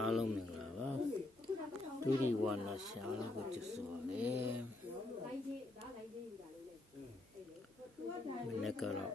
အားလုံးမင်္ဂလာပါဒုတိဝါနာရှာလို့ကိုကျဆိုပါလေမနေ့ကတော့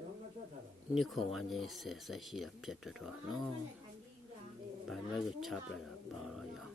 နိခောဝန်းချင်းဆယ်ဆက်ရှိတာပြတ်ထွက်တော့နော်ဘာလဲကိုချပလာပါတော့ရအောင်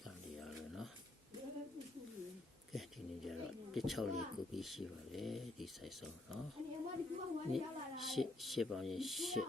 ကံဒီရရနော်ကဲဒီနေ့ကျတော့တစ်ချောက်လေးကိုပြီးရှိပါလေဒီဆိုင်ဆုံးနော်นี่ ရှစ်ရှစ်ပေါင်းရင်ရှစ်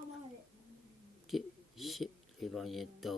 တစ်ရှစ်လေးပေါင်းရင်3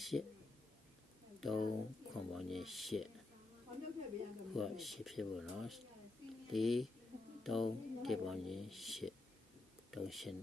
ရှစ်3ခွန်ပေါင်းရင်ရှစ်ဟိုကရှစ်ဖြစ်ဖို့နော်ဒီ3တစ်ပေါင်းရင်ရှစ်3ရှစ်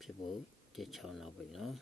ဖြစ်ဖို့တစ်6လောက်ပြီနော်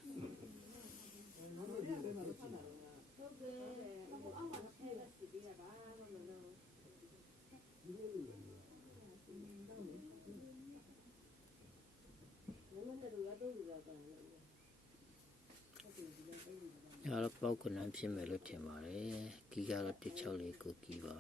ညာတော့ပေါက်ကနန်းဖြစ်မယ်လို့ထင်ပါတယ်ကီကတော့တစ်6လေးကိုကီပါ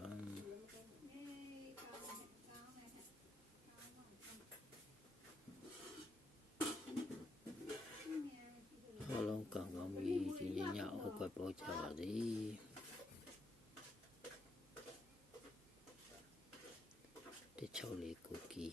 အလုံးကောင်းကောင်းပြီးဒီညညအဟုတ်ကပေါက်ကြပါစေတစ်6လေးကိုကီ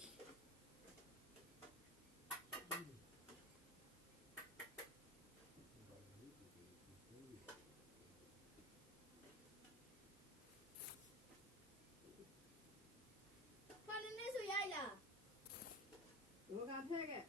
second.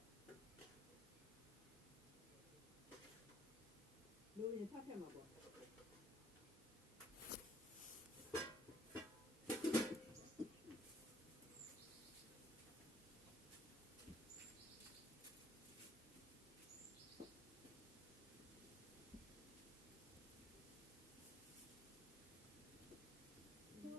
Moving the top camera.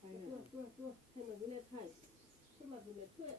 ตัวตัวตัวให้มันดูแลไข่ให้มันดูแลเพื่อน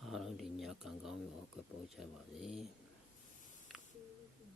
အားလုံးဒီညကံကောင်းပြီးဟောကပေါ်ချပါစေ။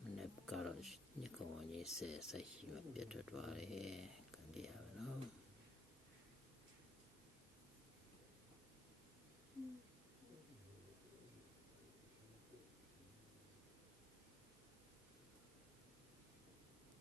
မနေ့ ကတော့ညကဝန်းကြီးဆယ်ဆက်ရှိမှပြတ်ထွက်သွားတယ်ကံတရားပဲနော်